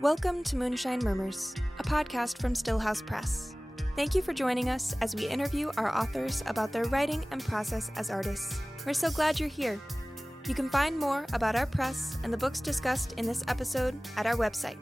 Welcome to Moonshine Murmurs, a podcast from Stillhouse Press. Thank you for joining us as we interview our authors about their writing and process as artists. We're so glad you're here. You can find more about our press and the books discussed in this episode at our website,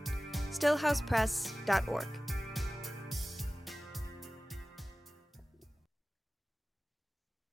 stillhousepress.org.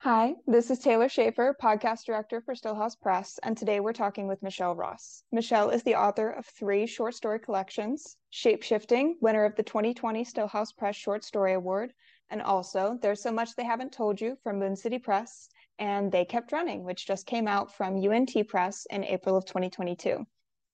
Hi, this is Taylor Schaefer, podcast director for Stillhouse Press, and today we're talking with Michelle Ross. Michelle is the author of three short story collections Shapeshifting, winner of the 2020 Stillhouse Press Short Story Award, and also There's So Much They Haven't Told You from Moon City Press, and They Kept Running, which just came out from UNT Press in April of 2022.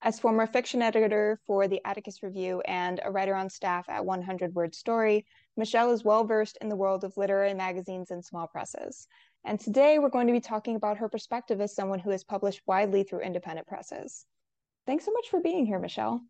As former fiction editor for the Atticus Review and a writer on staff at 100 Word Story, Michelle is well versed in the world of literary magazines and small presses. And today we're going to be talking about her perspective as someone who has published widely through independent presses. Thanks so much for being here, Michelle.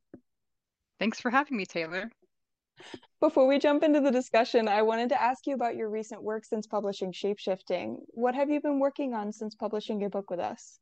Thanks for having me, Taylor. Before we jump into the discussion, I wanted to ask you about your recent work since publishing Shapeshifting. What have you been working on since publishing your book with us?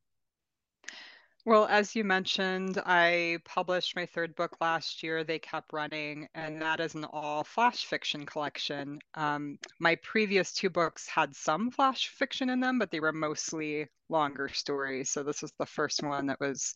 Well, as you mentioned, I published my third book last year, They Kept Running, and that is an all flash fiction collection. Um, my previous two books had some flash fiction in them, but they were mostly longer stories. So this was the first one that was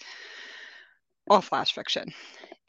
all flash fiction.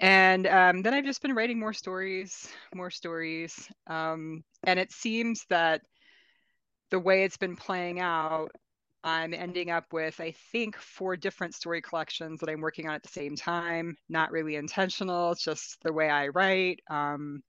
And um, then I've just been writing more stories, more stories. Um, and it seems that the way it's been playing out I'm ending up with, I think, four different story collections that I'm working on at the same time. Not really intentional, it's just the way I write. Um,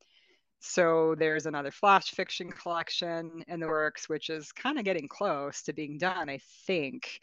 so there's another flash fiction collection in the works, which is kind of getting close to being done, I think.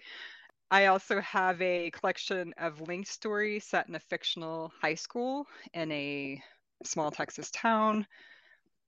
I also have a collection of linked stories set in a fictional high school in a small Texas town.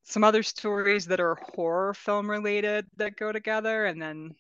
Some other stories that are horror film related that go together, and then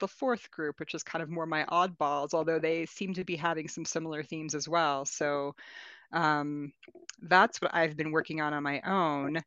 the fourth group, which is kind of more my oddballs, although they seem to be having some similar themes as well. So um, that's what I've been working on on my own.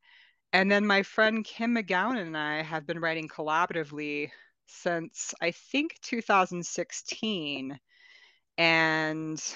And then my friend Kim McGowan and I have been writing collaboratively since I think 2016. And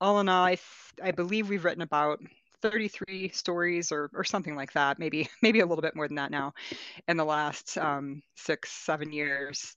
all in all, I, th- I believe we've written about 33 stories or, or something like that, maybe maybe a little bit more than that now in the last um, six, seven years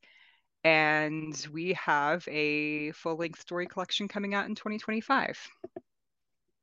and we have a full length story collection coming out in 2025.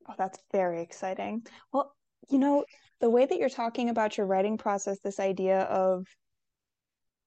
Oh, that's very exciting. Well, you know, the way that you're talking about your writing process, this idea of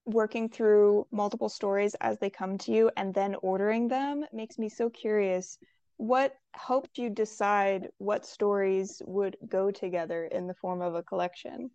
working through multiple stories as they come to you and then ordering them makes me so curious. What helped you decide what stories would go together in the form of a collection?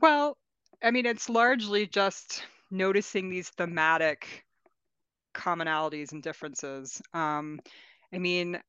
Well, I mean, it's largely just noticing these thematic commonalities and differences. Um, I mean,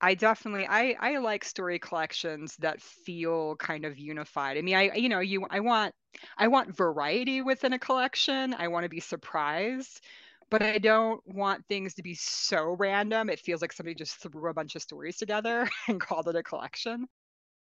I definitely I I like story collections that feel kind of unified. I mean, I you know, you I want I want variety within a collection. I want to be surprised, but I don't want things to be so random. It feels like somebody just threw a bunch of stories together and called it a collection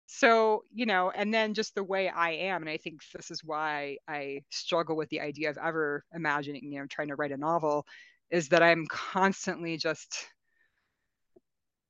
so you know and then just the way i am and i think this is why i struggle with the idea of ever imagining you know trying to write a novel is that i'm constantly just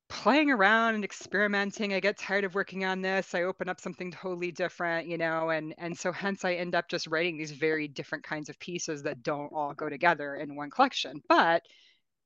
playing around and experimenting. I get tired of working on this. I open up something totally different you know and and so hence i end up just writing these very different kinds of pieces that don't all go together in one collection. But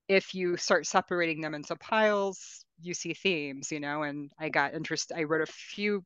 if you start separating them into piles you see themes, you know, and I got interested. I wrote a few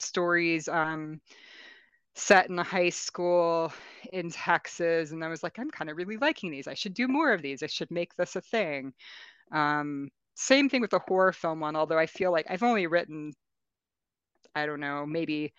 stories um, set in a high school in Texas, and I was like, I'm kind of really liking these. I should do more of these. I should make this a thing. Um, same thing with the horror film one, although I feel like I've only written, I don't know, maybe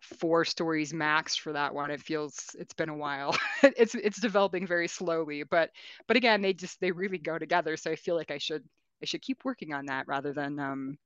four stories max for that one. It feels it's been a while. it's it's developing very slowly, but but again, they just they really go together. So I feel like I should I should keep working on that rather than um,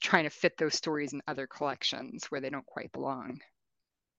trying to fit those stories in other collections where they don't quite belong.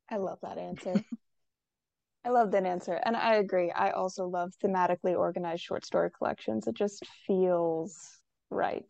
I love that answer. I love that answer. And I agree. I also love thematically organized short story collections. It just feels right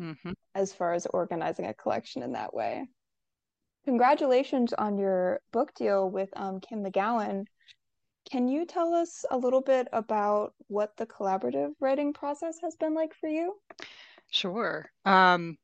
mm-hmm. as far as organizing a collection in that way. Congratulations on your book deal with um, Kim McGowan. Can you tell us a little bit about what the collaborative writing process has been like for you? Sure. Um,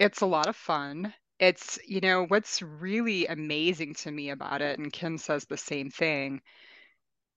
it's a lot of fun. It's, you know, what's really amazing to me about it, and Kim says the same thing,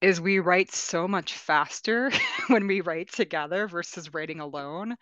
is we write so much faster when we write together versus writing alone.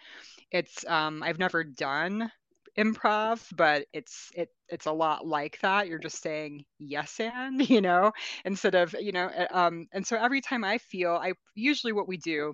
It's um I've never done improv, but it's it it's a lot like that. You're just saying yes and, you know, instead of, you know, um and so every time I feel I usually what we do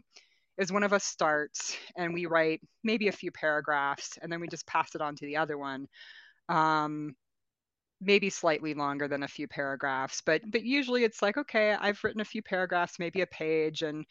is one of us starts and we write maybe a few paragraphs and then we just pass it on to the other one. Um maybe slightly longer than a few paragraphs but but usually it's like okay i've written a few paragraphs maybe a page and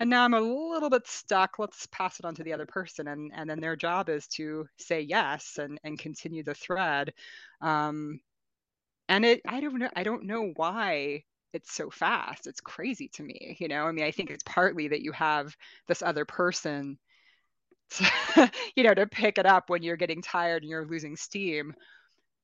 and now i'm a little bit stuck. Let's pass it on to the other person. And and then their job is to say yes and and continue the thread. Um and it i don't know i don't know why it's so fast. It's crazy to me you know? I mean i think it's partly that you have this other person to, you know to pick it up when you're getting tired and you're losing steam.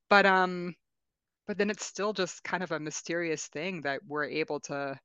But um but then it's still just kind of a mysterious thing that we're able to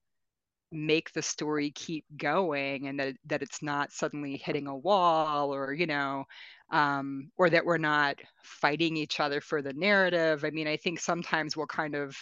make the story keep going and that that it's not suddenly hitting a wall or you know um, or that we're not fighting each other for the narrative. I mean i think sometimes we'll kind of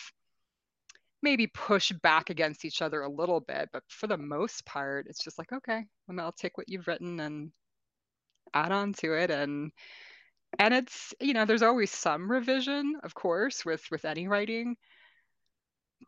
maybe push back against each other a little bit but for the most part it's just like okay i'll take what you've written and add on to it. And and it's you know there's always some revision of course with with any writing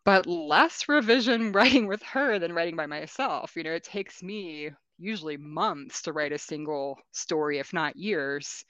but less revision writing with her than writing by myself you know it takes me usually months to write a single story if not years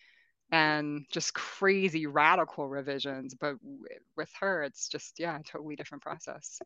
and just crazy radical revisions but with her it's just yeah totally different process.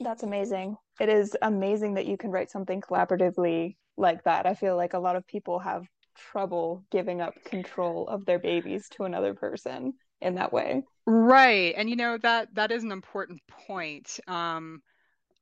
That's amazing. It is amazing that you can write something collaboratively like that. I feel like a lot of people have trouble giving up control of their babies to another person in that way. Right. And you know that that is an important point. Um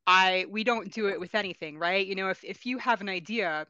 I we don't do it with anything, right? You know, if if you have an idea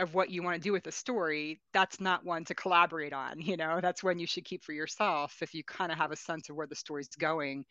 of what you want to do with a story, that's not one to collaborate on, you know. That's one you should keep for yourself if you kind of have a sense of where the story's going.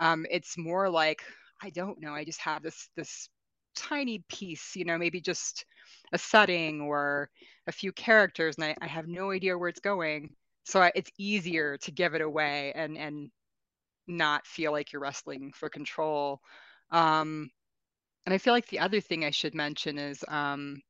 Um it's more like I don't know, I just have this this tiny piece, you know, maybe just a setting or a few characters, and I, I have no idea where it's going. So it's easier to give it away and and not feel like you're wrestling for control. Um, and I feel like the other thing I should mention is um,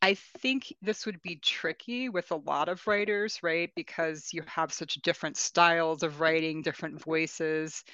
I think this would be tricky with a lot of writers, right? Because you have such different styles of writing, different voices.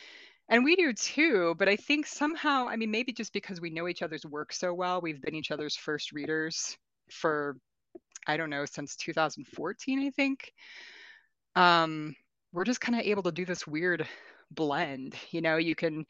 And we do too, but I think somehow, I mean, maybe just because we know each other's work so well, we've been each other's first readers for, I don't know, since 2014, I think. Um, we're just kind of able to do this weird blend. You know, you can,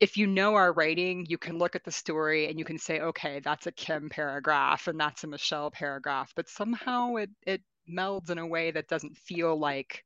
if you know our writing, you can look at the story and you can say, okay, that's a Kim paragraph and that's a Michelle paragraph, but somehow it it melds in a way that doesn't feel like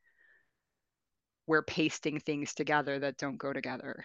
we're pasting things together that don't go together.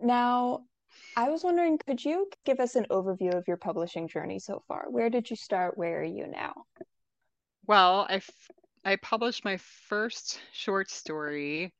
Now, I was wondering, could you give us an overview of your publishing journey so far? Where did you start? Where are you now? Well, I, f- I published my first short story,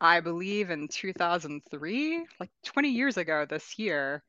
I believe, in 2003, like 20 years ago this year.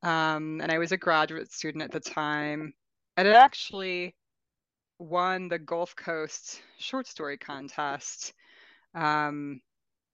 Um, and I was a graduate student at the time. And it actually won the Gulf Coast Short Story Contest. Um,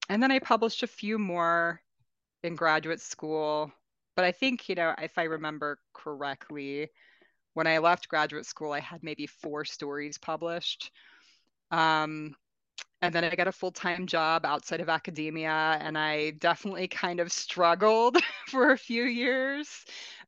and then I published a few more in graduate school. But I think, you know, if I remember correctly, when I left graduate school, I had maybe four stories published. Um, and then I got a full time job outside of academia, and I definitely kind of struggled for a few years,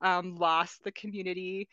um, lost the community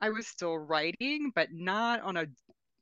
I was still writing, but not on a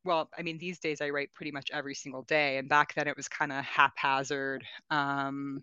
well, I mean, these days I write pretty much every single day, and back then it was kind of haphazard. Um,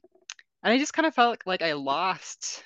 and I just kind of felt like I lost,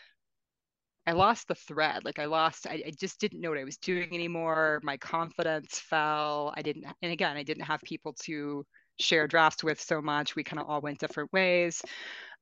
I lost the thread. Like I lost, I, I just didn't know what I was doing anymore. My confidence fell. I didn't, and again, I didn't have people to share drafts with so much. We kind of all went different ways.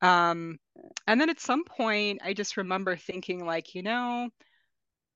Um, and then at some point, I just remember thinking, like, you know,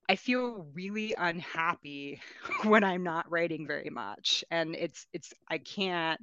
I feel really unhappy when I'm not writing very much. And it's it's I can't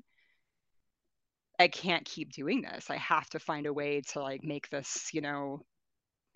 I can't keep doing this. I have to find a way to like make this, you know,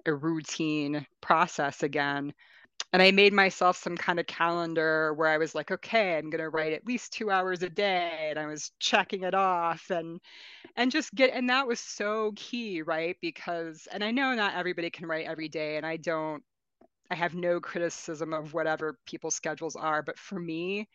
a routine process again. and I made myself some kind of calendar where I was like, okay, I'm going to write at least two hours a day. And I was checking it off and, and just get, and that was so key, right? Because, and I know not everybody can write every day and I don't, I have no criticism of whatever people's schedules are. But for me,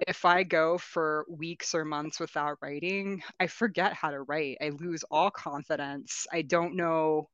if I go for weeks or months without writing, I forget how to write. I lose all confidence. I don't know,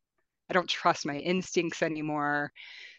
I don't trust my instincts anymore.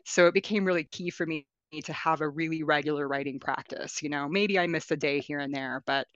So it became really key for me to have a really regular writing practice. You know, maybe I miss a day here and there, but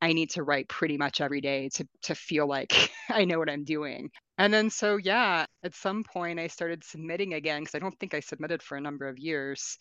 I need to write pretty much every day to to feel like I know what I'm doing. And then so yeah, at some point I started submitting again because I don't think I submitted for a number of years.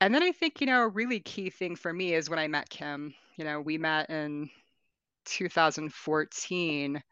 And then I think, you know, a really key thing for me is when I met Kim. You know, we met in 2014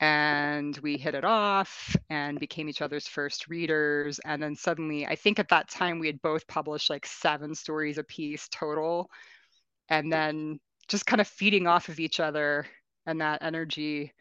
and we hit it off and became each other's first readers and then suddenly i think at that time we had both published like seven stories a piece total and then just kind of feeding off of each other and that energy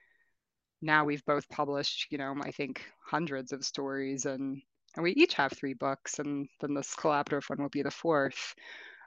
now we've both published you know i think hundreds of stories and and we each have three books and then this collaborative one will be the fourth.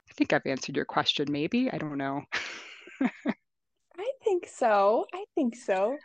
I think i've answered your question maybe. I don't know. I think so. I think so.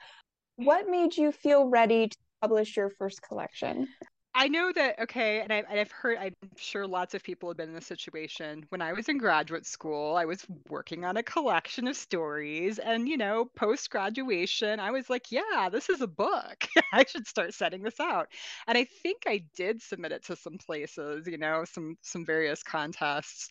What made you feel ready to publish your first collection? I know that okay, and, I, have heard. I'm sure lots of people have been in this situation. When I was in graduate school, I was working on a collection of stories, and you know, post graduation, I was like, "Yeah, this is a book. I should start setting this out." And I think I did submit it to some places, you know, some some various contests.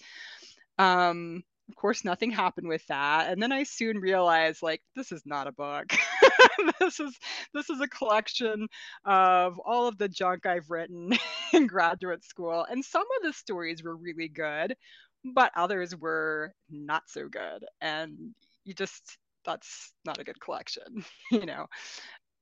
Um, of course, nothing happened with that, and then I soon realized, like, this is not a book. this is this is a collection of all of the junk I've written in graduate school. And some of the stories were really good, but others were not so good. And you just that's not a good collection, you know.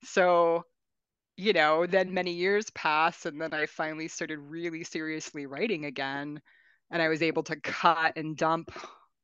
So you know, then many years pass, and then I finally started really seriously writing again. And I was able to cut and dump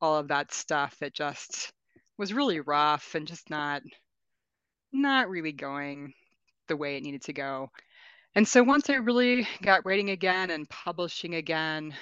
all of that stuff that just was really rough and just not not really going the way it needed to go. And so once I really got writing again and publishing again,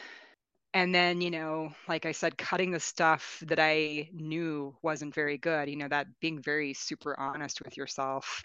and then, you know, like I said, cutting the stuff that I knew wasn't very good, you know, that being very super honest with yourself.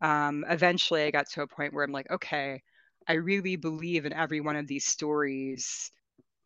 Um, eventually, I got to a point where I'm like, okay, I really believe in every one of these stories.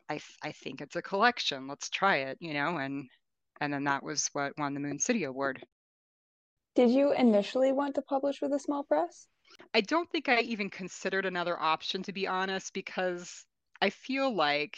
I, I think it's a collection. Let's try it, you know, and and then that was what won the Moon City Award. Did you initially want to publish with a small press? I don't think I even considered another option, to be honest, because I feel like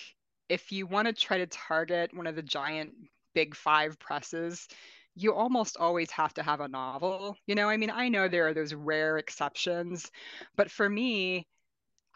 if you want to try to target one of the giant big five presses, you almost always have to have a novel. You know, I mean, I know there are those rare exceptions, but for me,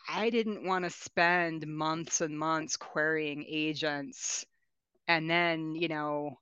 I didn't want to spend months and months querying agents and then, you know,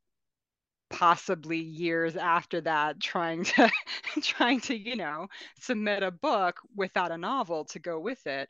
possibly years after that trying to trying to you know submit a book without a novel to go with it.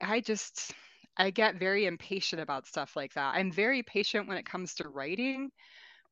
I just i get very impatient about stuff like that. I'm very patient when it comes to writing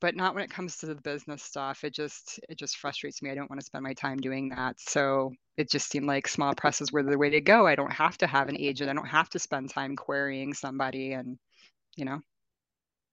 but not when it comes to the business stuff it just it just frustrates me i don't want to spend my time doing that so it just seemed like small presses were the way to go i don't have to have an agent i don't have to spend time querying somebody and you know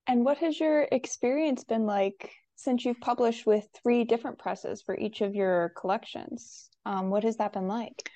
and what has your experience been like since you've published with three different presses for each of your collections? Um, what has that been like?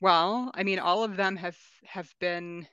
Well, I mean, all of them have have been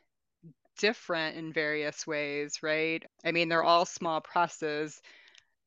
different in various ways, right? I mean, they're all small presses.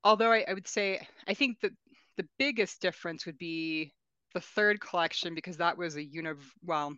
Although I, I would say, I think that the biggest difference would be the third collection because that was a uni well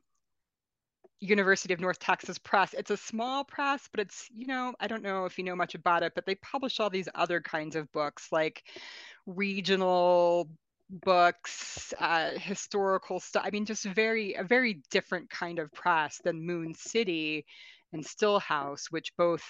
University of North Texas Press. It's a small press, but it's, you know, I don't know if you know much about it, but they publish all these other kinds of books like regional books, uh, historical stuff. I mean, just very, a very different kind of press than Moon City and Stillhouse, which both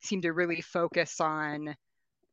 seem to really focus on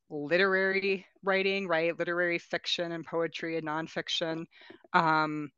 literary writing, right? Literary fiction and poetry and nonfiction. Um,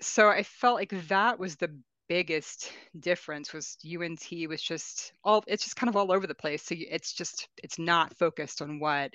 so I felt like that was the biggest difference was UNT was just all it's just kind of all over the place. So it's just it's not focused on what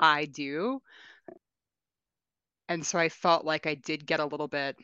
I do. And so I felt like I did get a little bit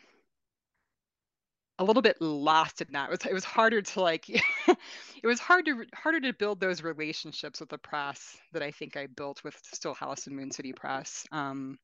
a little bit lost in that. It was it was harder to like it was hard to harder to build those relationships with the press that I think I built with Stillhouse and Moon City Press um,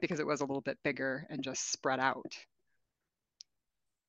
because it was a little bit bigger and just spread out.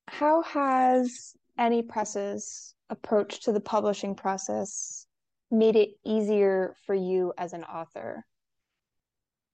How has any press's approach to the publishing process made it easier for you as an author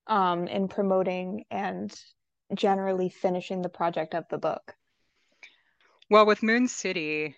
um, in promoting and generally finishing the project of the book? Well, with Moon City,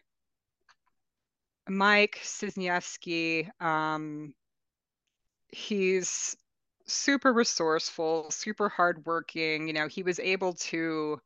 Mike Czyzniejewski, um, he's super resourceful, super hardworking. You know, he was able to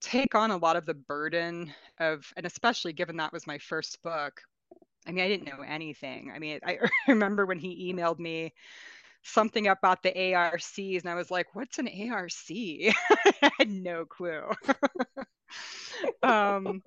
take on a lot of the burden of, and especially given that was my first book. I mean, I didn't know anything. I mean, I remember when he emailed me something about the ARCs, and I was like, "What's an ARC?" I had no clue. um,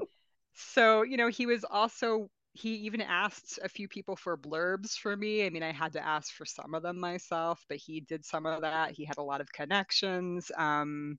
so you know, he was also he even asked a few people for blurbs for me. I mean, I had to ask for some of them myself, but he did some of that. He had a lot of connections. Um,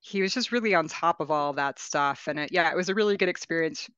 he was just really on top of all that stuff, and it, yeah, it was a really good experience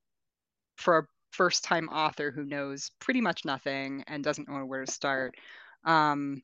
for a first time author who knows pretty much nothing and doesn't know where to start. Um,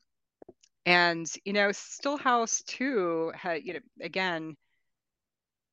and you know, Stillhouse too had you know again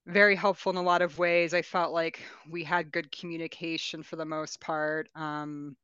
very helpful in a lot of ways. I felt like we had good communication for the most part. Um,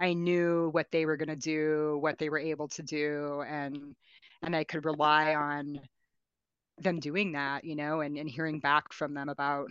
I knew what they were going to do, what they were able to do, and and I could rely on them doing that, you know, and, and hearing back from them about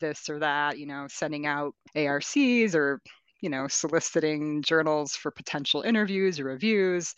this or that, you know, sending out ARCs or, you know, soliciting journals for potential interviews or reviews.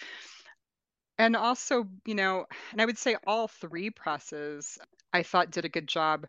And also, you know, and I would say all three presses I thought did a good job,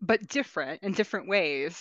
but different in different ways,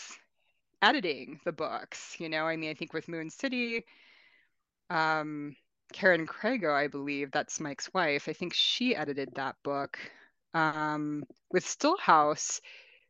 editing the books. You know, I mean, I think with Moon City, um, Karen Craigo, I believe that's Mike's wife. I think she edited that book. Um, with Stillhouse,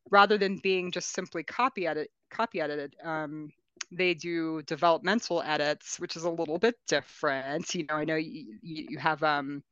rather than being just simply copy edit, copy edited, um, they do developmental edits, which is a little bit different. You know, I know you, you have um,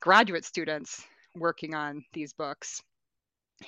graduate students working on these books.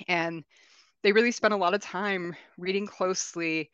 And they really spent a lot of time reading closely.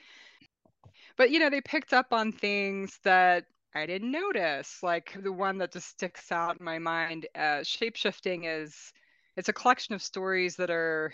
But, you know, they picked up on things that I didn't notice. Like the one that just sticks out in my mind uh, shapeshifting is it's a collection of stories that are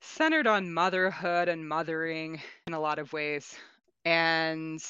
centered on motherhood and mothering in a lot of ways. And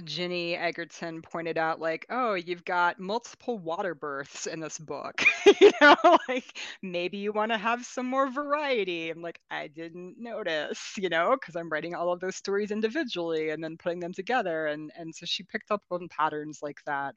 Ginny Egerton pointed out, like, oh, you've got multiple water births in this book. you know, like maybe you want to have some more variety. I'm like, I didn't notice, you know, because I'm writing all of those stories individually and then putting them together. And and so she picked up on patterns like that.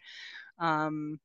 Um,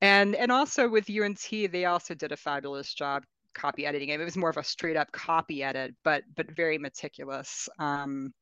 and and also with UNT, they also did a fabulous job copy editing. It was more of a straight up copy edit, but but very meticulous. Um,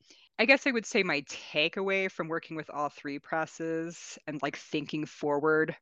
I guess I would say my takeaway from working with all three presses and like thinking forward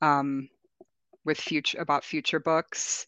um, with future about future books.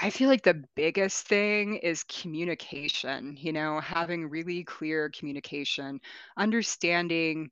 I feel like the biggest thing is communication, you know, having really clear communication, understanding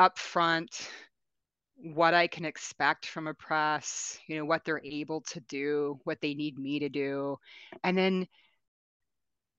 upfront what I can expect from a press, you know, what they're able to do, what they need me to do, and then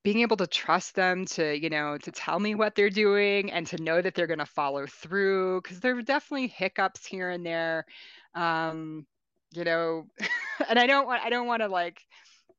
being able to trust them to you know to tell me what they're doing and to know that they're going to follow through because there are definitely hiccups here and there um you know and i don't want i don't want to like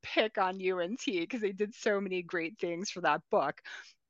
pick on unt because they did so many great things for that book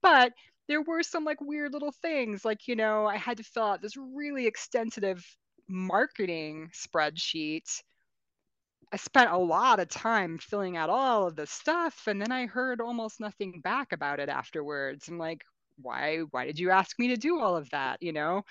but there were some like weird little things like you know i had to fill out this really extensive marketing spreadsheet I spent a lot of time filling out all of the stuff and then I heard almost nothing back about it afterwards. I'm like, why why did you ask me to do all of that, you know?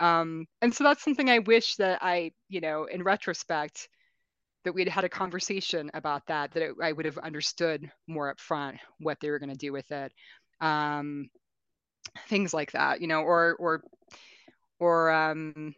Um, and so that's something I wish that I, you know, in retrospect that we'd had a conversation about that that it, I would have understood more up front what they were going to do with it. Um, things like that, you know, or or or um,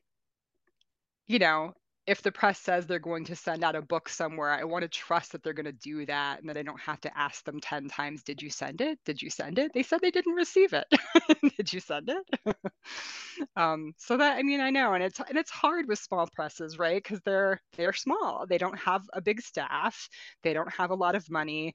you know, if the press says they're going to send out a book somewhere, I want to trust that they're going to do that and that I don't have to ask them 10 times, did you send it? Did you send it? They said they didn't receive it. did you send it? um, so that I mean, I know and it's and it's hard with small presses, right? Because they're they're small. They don't have a big staff, they don't have a lot of money.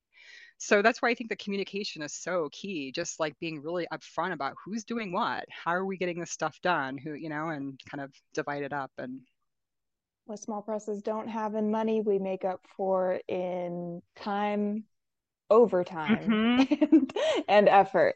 So that's why I think the communication is so key, just like being really upfront about who's doing what, how are we getting this stuff done, who, you know, and kind of divide it up and what small presses don't have in money, we make up for in time, overtime, mm-hmm. and, and effort.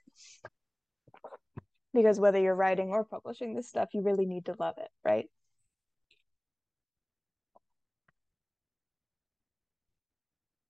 Because whether you're writing or publishing this stuff, you really need to love it, right?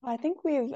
I think we've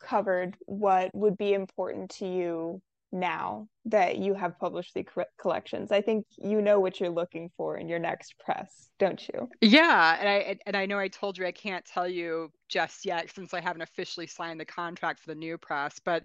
covered what would be important to you now that you have published the collections. I think you know what you're looking for in your next press don't you? Yeah and i and i know i told you i can't tell you just yet since i haven't officially signed the contract for the new press but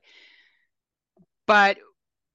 but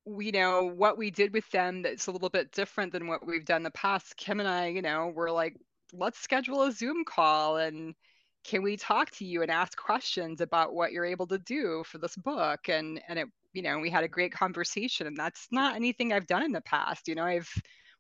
we know what we did with them that's a little bit different than what we've done in the past. Kim and i you know we're like let's schedule a zoom call and can we talk to you and ask questions about what you're able to do for this book? And and it you know we had a great conversation and that's not anything i've done in the past you know i've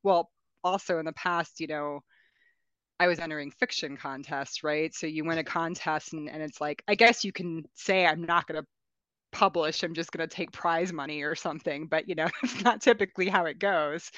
well also in the past you know i was entering fiction contests right? So you win a contest and, and it's like i guess you can say i'm not going to publish i'm just going to take prize money or something but you know it's not typically how it goes.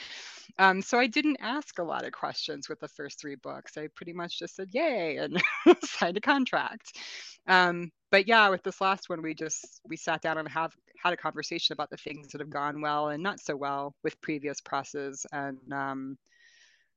Um, so i didn't ask a lot of questions with the first three books. I pretty much just said yay and signed a contract. Um, but yeah with this last one we just we sat down and have had a conversation about the things that have gone well and not so well with previous presses and um,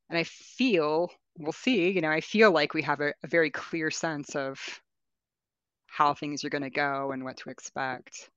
and i feel we'll see you know i feel like we have a, a very clear sense of how things are going to go and what to expect.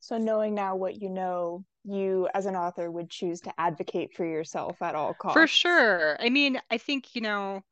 So, knowing now what you know, you as an author would choose to advocate for yourself at all costs. For sure. I mean, I think, you know,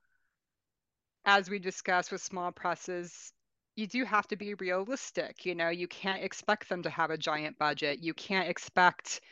as we discussed with small presses, you do have to be realistic. You know, you can't expect them to have a giant budget. You can't expect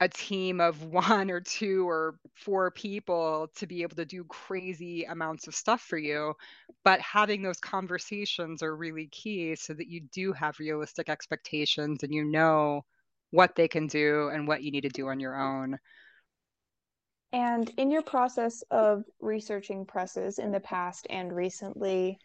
a team of one or two or four people to be able to do crazy amounts of stuff for you. But having those conversations are really key so that you do have realistic expectations and you know what they can do and what you need to do on your own. And in your process of researching presses in the past and recently,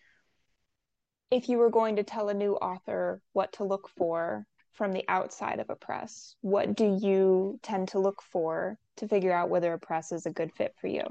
if you were going to tell a new author what to look for from the outside of a press, what do you tend to look for to figure out whether a press is a good fit for you?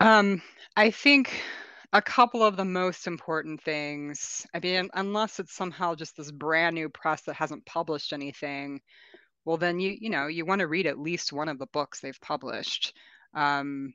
Um, I think a couple of the most important things. I mean, unless it's somehow just this brand new press that hasn't published anything, well, then you you know you want to read at least one of the books they've published, um,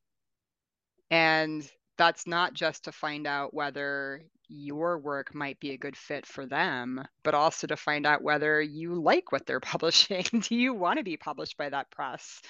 and that's not just to find out whether your work might be a good fit for them, but also to find out whether you like what they're publishing. Do you want to be published by that press?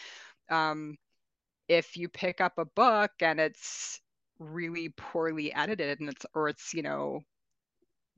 Um, if you pick up a book and it's really poorly edited and it's or it's you know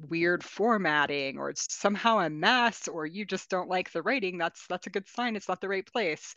weird formatting or it's somehow a mess or you just don't like the writing that's that's a good sign it's not the right place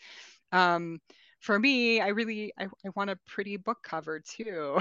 um, for me, I really I, I want a pretty book cover too.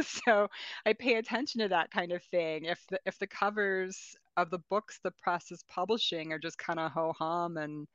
so I pay attention to that kind of thing. If the if the covers of the books the press is publishing are just kind of ho hum and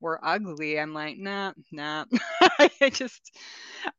were ugly, I'm like, nah, nah. I just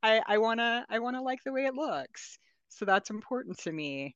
I I wanna I wanna like the way it looks. So that's important to me.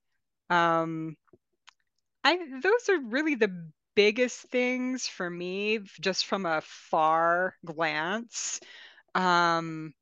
Um I those are really the biggest things for me just from a far glance um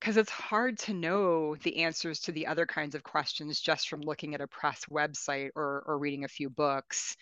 because it's hard to know the answers to the other kinds of questions just from looking at a press website or or reading a few books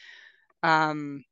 um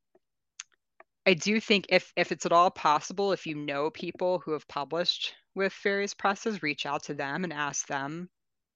I do think if if it's at all possible, if you know people who have published with various presses, reach out to them and ask them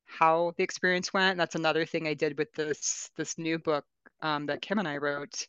how the experience went. That's another thing I did with this this new book um, that Kim and I wrote.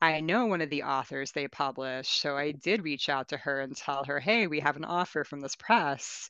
I know one of the authors they published, so I did reach out to her and tell her, "Hey, we have an offer from this press.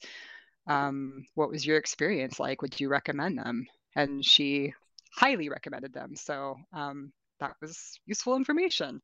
Um, what was your experience like? Would you recommend them?" And she highly recommended them. So um, that was useful information.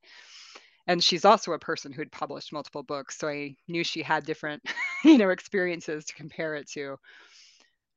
And she's also a person who had published multiple books, so I knew she had different, you know, experiences to compare it to.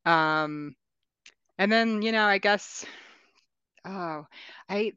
Um, and then, you know, I guess, oh, I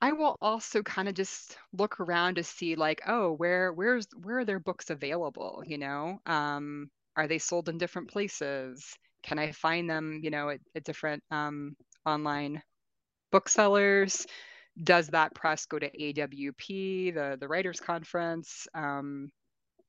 I will also kind of just look around to see like, oh, where where's where are their books available, you know? Um, are they sold in different places? Can I find them, you know, at, at different um, online booksellers? Does that press go to AWP, the the writers conference? Um,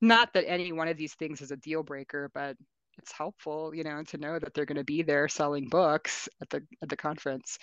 not that any one of these things is a deal breaker, but it's helpful, you know, to know that they're going to be there selling books at the at the conference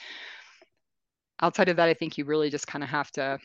outside of that, I think you really just kind of have to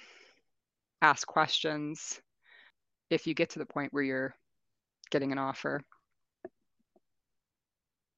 ask questions if you get to the point where you're getting an offer.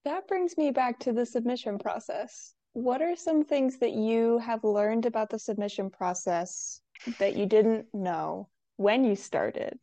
That brings me back to the submission process. What are some things that you have learned about the submission process that you didn't know when you started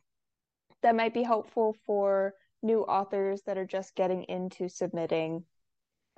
that might be helpful for new authors that are just getting into submitting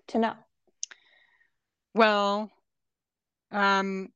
to know? Well, um,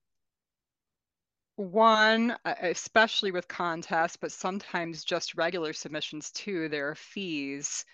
one, especially with contests, but sometimes just regular submissions too, there are fees.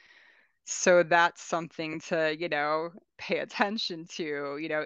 So that's something to, you know, pay attention to, you know,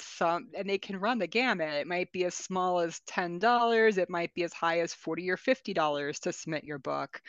some and they can run the gamut. It might be as small as $10, it might be as high as 40 or $50 to submit your book.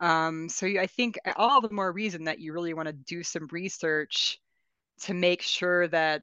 Um, so I think all the more reason that you really want to do some research to make sure that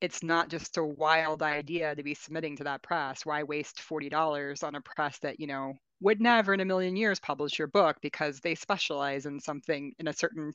it's not just a wild idea to be submitting to that press. Why waste $40 on a press that, you know, would never in a million years publish your book because they specialize in something in a certain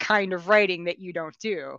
kind of writing that you don't do.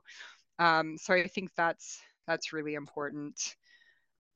Um, so I think that's that's really important.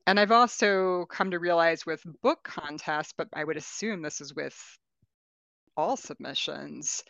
And I've also come to realize with book contests, but I would assume this is with all submissions,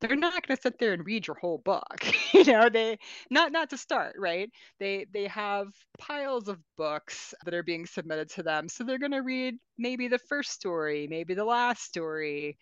they're not going to sit there and read your whole book you know they not not to start right? They they have piles of books that are being submitted to them so they're going to read maybe the first story maybe the last story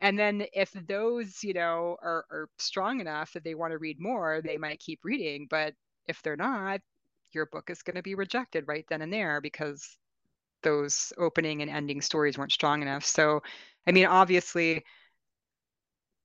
and then if those you know are, are strong enough that they want to read more they might keep reading but if they're not your book is going to be rejected right then and there because those opening and ending stories weren't strong enough. So i mean obviously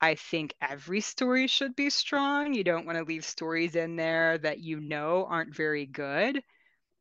I think every story should be strong. You don't want to leave stories in there that you know aren't very good.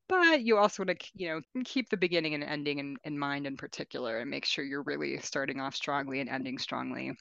But you also want to, you know, keep the beginning and ending in, in mind in particular and make sure you're really starting off strongly and ending strongly.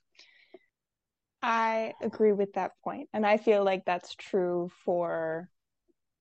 I agree with that point. And I feel like that's true for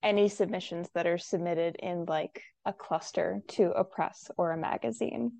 any submissions that are submitted in like a cluster to a press or a magazine.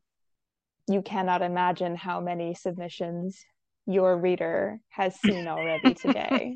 You cannot imagine how many submissions your reader has seen already today.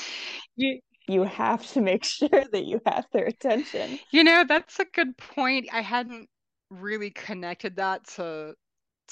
you you have to make sure that you have their attention. You know, that's a good point. I hadn't really connected that to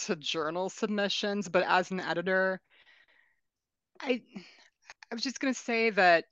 to journal submissions, but as an editor, I I was just going to say that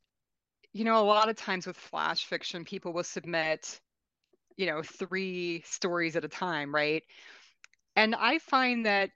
you know, a lot of times with flash fiction, people will submit, you know, three stories at a time, right? And I find that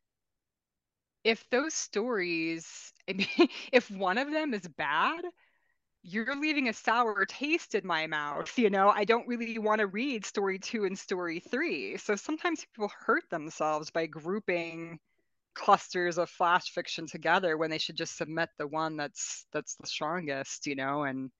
if those stories, if one of them is bad, you're leaving a sour taste in my mouth. You know, I don't really want to read story two and story three. So sometimes people hurt themselves by grouping clusters of flash fiction together when they should just submit the one that's that's the strongest, you know, and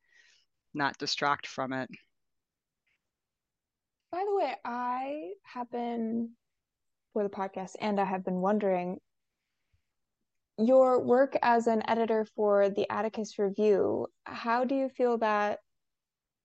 not distract from it. By the way, I have been for the podcast and I have been wondering your work as an editor for the Atticus Review, how do you feel that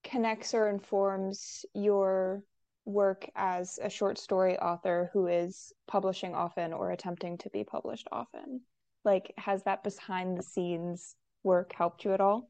connects or informs your work as a short story author who is publishing often or attempting to be published often? Like, has that behind the scenes work helped you at all?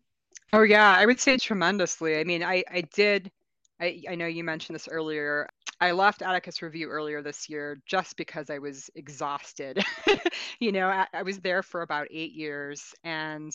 Oh, yeah, I would say tremendously. I mean, I, I did, I, I know you mentioned this earlier. I left Atticus Review earlier this year just because I was exhausted. you know, I, I, was there for about eight years, and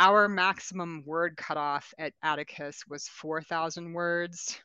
our maximum word cutoff at Atticus was 4,000 words.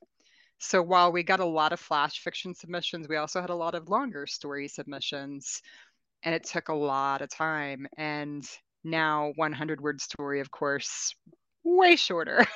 So while we got a lot of flash fiction submissions, we also had a lot of longer story submissions, and it took a lot of time. And now 100 word story, of course, way shorter,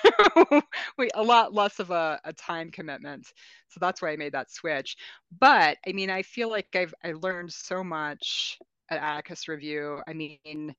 a lot less of a, a, time commitment. So that's why I made that switch. But I mean, I feel like I've I learned so much at Atticus Review. I mean,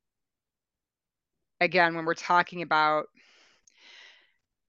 again, when we're talking about,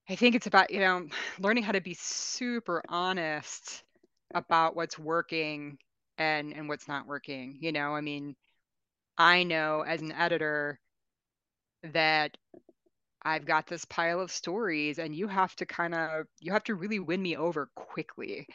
I think it's about, you know, learning how to be super honest about what's working and and what's not working. You know, I mean, I know as an editor that I've got this pile of stories and you have to kind of you have to really win me over quickly.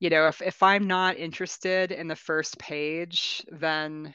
You know, if if I'm not interested in the first page, then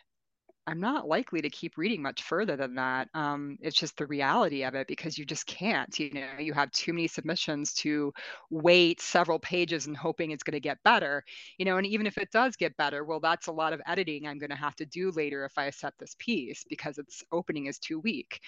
I'm not likely to keep reading much further than that. Um, it's just the reality of it because you just can't. You know, you have too many submissions to wait several pages and hoping it's going to get better. You know, and even if it does get better, well, that's a lot of editing I'm going to have to do later if I set this piece because its opening is too weak.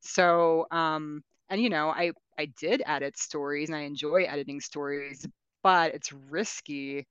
So, um, and you know, I I did edit stories and I enjoy editing stories, but it's risky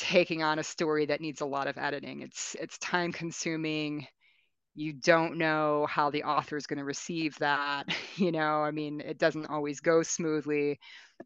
taking on a story that needs a lot of editing. It's it's time consuming. You don't know how the author is going to receive that. You know, I mean, it doesn't always go smoothly.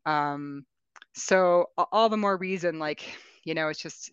Um, so all the more reason, like, you know, it's just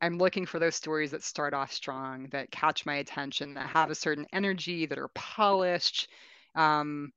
I'm looking for those stories that start off strong, that catch my attention, that have a certain energy, that are polished. Um,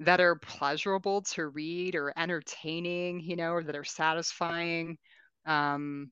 that are pleasurable to read or entertaining, you know, or that are satisfying. Um,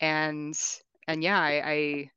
and and yeah, I, I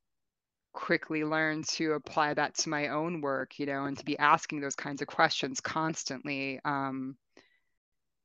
quickly learned to apply that to my own work, you know, and to be asking those kinds of questions constantly. Um,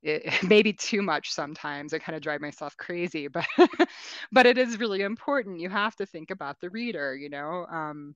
it, it may be too much sometimes. I kind of drive myself crazy, but but it is really important. You have to think about the reader, you know. Um,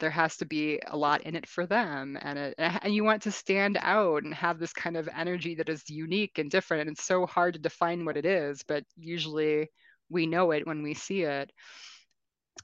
there has to be a lot in it for them and it, and you want to stand out and have this kind of energy that is unique and different and it's so hard to define what it is but usually we know it when we see it.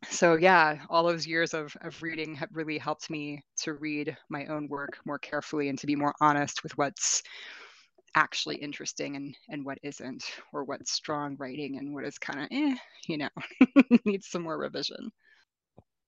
So yeah all those years of, of reading have really helped me to read my own work more carefully and to be more honest with what's actually interesting and and what isn't or what's strong writing and what is kind of eh you know needs some more revision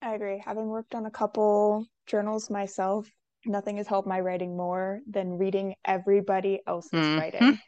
I agree. Having worked on a couple journals myself, nothing has helped my writing more than reading everybody else's mm-hmm. writing.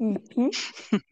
mm-hmm.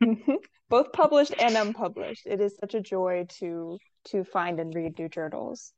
Mm-hmm. Both published and unpublished. It is such a joy to to find and read new journals.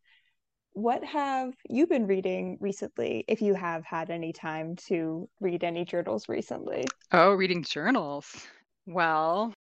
What have you been reading recently, if you have had any time to read any journals recently? Oh, reading journals. Well,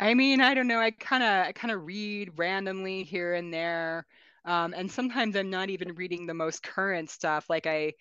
I mean, I don't know. I kind of I kind of read randomly here and there. Um, and sometimes I'm not even reading the most current stuff. Like I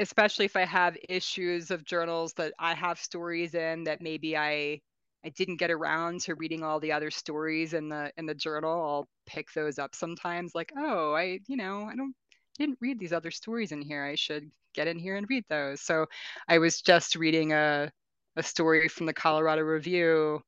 especially if I have issues of journals that I have stories in that maybe I I didn't get around to reading all the other stories in the in the journal. I'll pick those up sometimes like, "Oh, I, you know, I don't didn't read these other stories in here. I should get in here and read those." So I was just reading a a story from the Colorado Review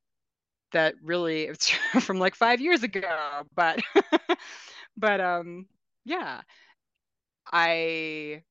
that really it's from like five years ago but but um yeah. I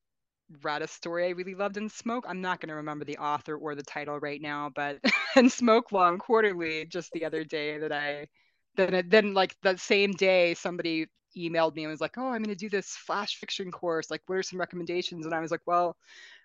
read a story i really loved in smoke. I'm not going to remember the author or the title right now but in SmokeLong Quarterly just the other day that i then then like that same day somebody emailed me and was like oh i'm going to do this flash fiction course. Like what are some recommendations? And i was like well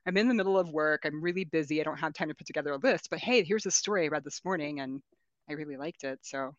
i'm in the middle of work. I'm really busy. I don't have time to put together a list but hey here's a story i read this morning. And I really liked it. So,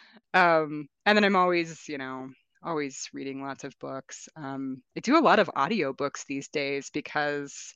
um, and then I'm always, you know, always reading lots of books. Um, I do a lot of audiobooks these days because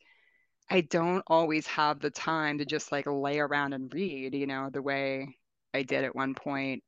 I don't always have the time to just like lay around and read, you know, the way I did at one point.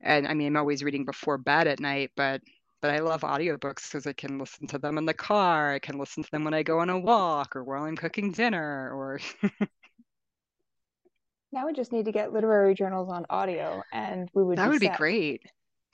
And I mean, I'm always reading before bed at night, but but I love audiobooks because I can listen to them in the car. I can listen to them when I go on a walk or while I'm cooking dinner or Now we just need to get literary journals on audio and we would That be would be great.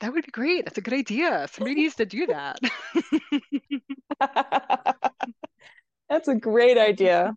That would be great. That's a good idea. Somebody needs to do that. That's a great idea.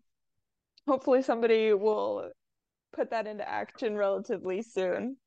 Hopefully somebody will put that into action relatively soon.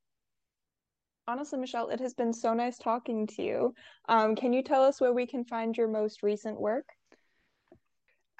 Honestly, Michelle, it has been so nice talking to you. Um, can you tell us where we can find your most recent work?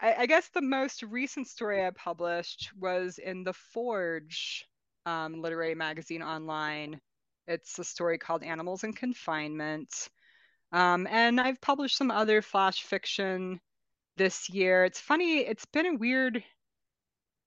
I, I, guess the most recent story I published was in the Forge um, literary magazine online. It's a story called Animals in Confinement. Um, and I've published some other flash fiction this year. It's funny, it's been a weird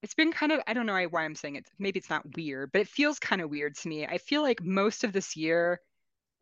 it's been kind of I don't know why I'm saying it. Maybe it's not weird, but it feels kind of weird to me. I feel like most of this year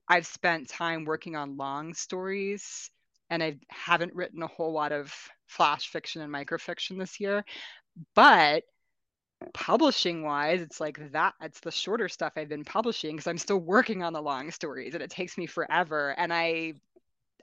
I've spent time working on long stories and I haven't written a whole lot of flash fiction and microfiction this year. But publishing wise, it's like that it's the shorter stuff I've been publishing because I'm still working on the long stories and it takes me forever. And I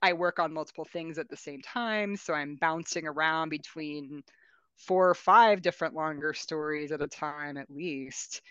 I work on multiple things at the same time. So I'm bouncing around between four or five different longer stories at a time at least.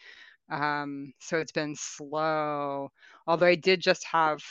Um, so it's been slow. Although I did just have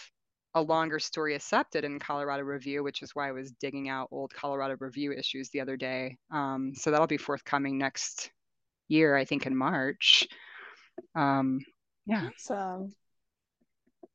a longer story accepted in Colorado Review, which is why I was digging out old Colorado Review issues the other day. Um, so that'll be forthcoming next year, I think in March. Um, yeah. Awesome.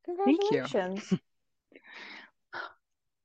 Congratulations. Thank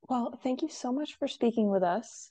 well, thank you so much for speaking with us.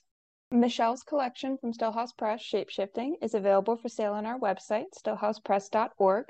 Michelle's collection from Stillhouse Press, Shapeshifting, is available for sale on our website, stillhousepress.org.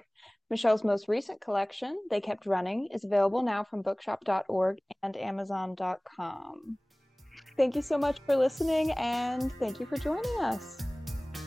Michelle's most recent collection, They Kept Running, is available now from bookshop.org and amazon.com. Thank you so much for listening and thank you for joining us.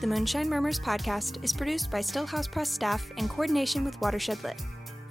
The Moonshine Murmurs podcast is produced by Stillhouse Press staff in coordination with Watershed Lit.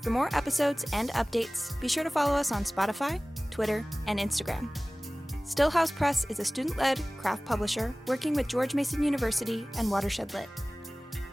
For more episodes and updates, be sure to follow us on Spotify, Twitter, and Instagram. Stillhouse Press is a student led craft publisher working with George Mason University and Watershed Lit.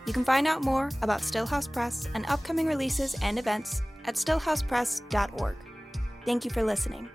You can find out more about Stillhouse Press and upcoming releases and events at stillhousepress.org. Thank you for listening.